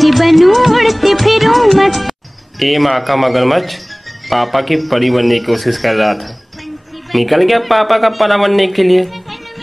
पंछी बनू उड़ती फिरूं मत। ए माँ का मगरमच्छ पापा की परी बनने की कोशिश कर रहा था। निकल गया पापा का परा बनने के लिए।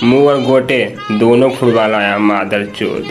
मुँह और गोटे दोनों खुलवा लाया मादर चोर।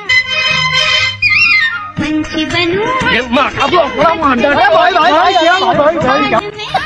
पंछी बनूं भाई भाई भाई